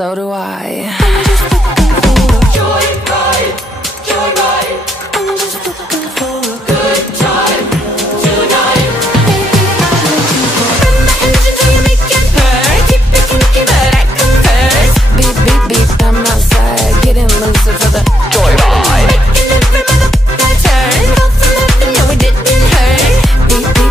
so do I.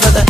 for the